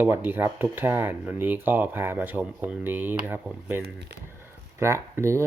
สวัสดีครับทุกท่านวันนี้ก็พามาชมองค์นี้นะครับ ผมเป็นพระเนื้อ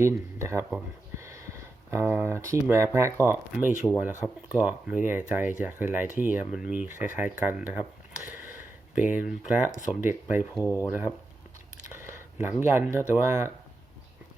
ดินนะครับผมที่มาพระก็ไม่ชัวร์แล้วครับ ก็ไม่แน่ใจจากหลายๆที่นะมันมีคล้ายๆกันนะครับ เป็นพระสมเด็จใบโพนะครับ หลังยันนะแต่ว่า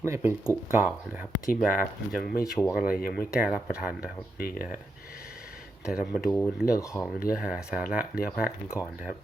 น่าจะเป็นกุเก่านะครับ ที่มายังไม่ชัวร์กันเลยยังไม่แก้รับประทานนะครับนี่นะฮะ แต่เรามาดูเรื่องของเนื้อหาสาระเนื้อผ้ากันก่อนนะครับ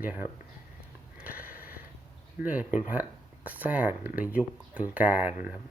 เนี่ยครับน่าจะเป็นพระสร้างในยุคกลางๆนะครับ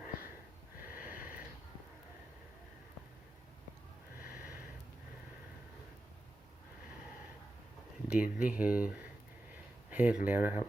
ดินนี่คือแห้งแล้วนะครับ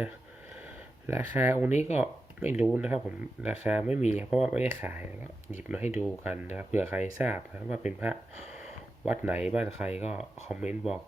นะราคาองค์นี้ก็ไม่รู้นะครับผมราคาไม่มีเพราะว่าไม่ได้ขายก็หยิบมาให้ดูกันนะครับเผื่อใครทราบนะว่าเป็นพระวัดไหนบ้านใครก็คอมเมนต์บอก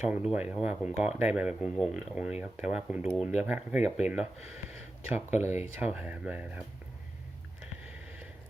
ช่องด้วยเพราะว่าผมก็ได้มาแบบงงๆองค์นี้ครับแต่ว่าผมดูเนื้อผ้าก็อยากเป็นเนาะชอบก็เลยเช่าหามานะครับ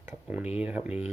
กับองค์นี้นะครับนี่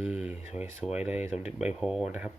สวยๆเลยสมเด็จใบโพนะครับ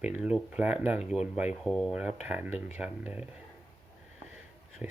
เป็นรูปพระนั่งโยนใบโพนะครับฐานหนึ่งชั้นนะฮะ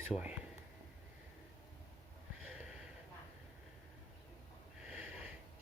สวยๆ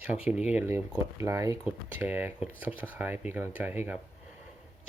ชอบคลิปนี้ก็อย่าลืมกดไลค์กดแชร์ กด Subscribe เป็นกำลังใจให้กับ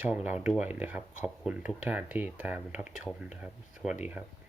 ช่องเราด้วยนะครับ ขอบคุณทุกท่านที่ตามรับชมนะครับ สวัสดีครับ